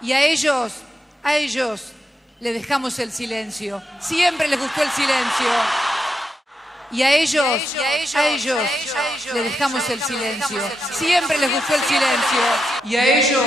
Y a ellos, a ellos, le dejamos el silencio. Siempre les gustó el silencio. Y a ellos, a ellos, le dejamos el silencio. Siempre les gustó el silencio. Y a ellos,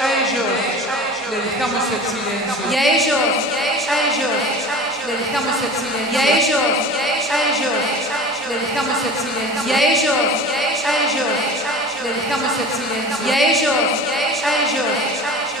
a ellos, le dejamos el silencio. Y a ellos, a ellos, le dejamos el silencio. Y a ellos, a ellos, le dejamos el silencio. Y a ellos, a ellos, le dejamos el silencio. Y a ellos, a ellos,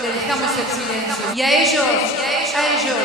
le dejamos el silencio. Y a ellos, a ellos,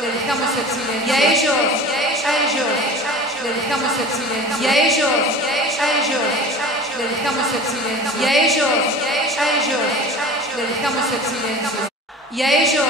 le dejamos el silencio. Y a ellos, a ellos, le dejamos el silencio. Y a ellos, a ellos, le dejamos el silencio. Y a ellos, a ellos, le dejamos el silencio. Y a ellos,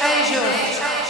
a ellos,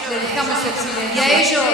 le dejamos el silencio. Y a ellos,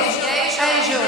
a ellos,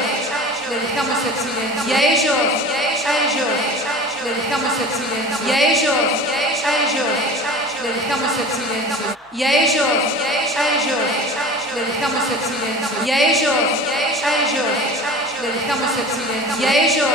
le dejamos el silencio. Y a ellos, a ellos, le dejamos el silencio. Y a ellos, a ellos, le dejamos el silencio. Y a ellos, a ellos, le dejamos el silencio. Y a ellos, a ellos, le dejamos el silencio. Y a ellos,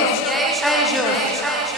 a ellos,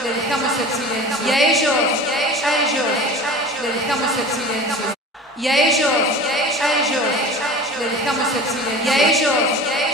le dejamos el silencio. Y a ellos, a ellos, le dejamos el silencio. Y a ellos, a ellos, le dejamos el silencio. Y a ellos,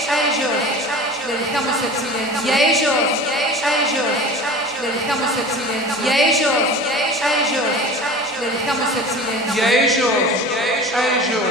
a ellos, le dejamos el silencio. Y a ellos, a ellos, le dejamos el silencio. Y a ellos, a ellos, le dejamos el silencio. Y a ellos, a ellos,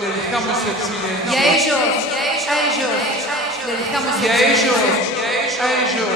le dejamos el silencio. Y a ellos, a ellos, le dejamos Y el a silencio. ellos, a ellos,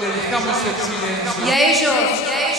le dejamos el silencio. Y a ellos,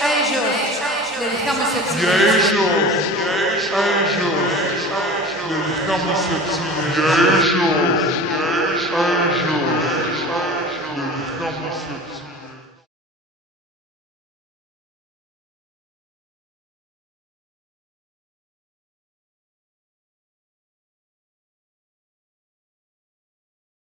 a ellos, le dejamos el Y a silencio. ellos, a ellos, le dejamos el silencio. Y a ellos, a ellos, le dejamos el silencio.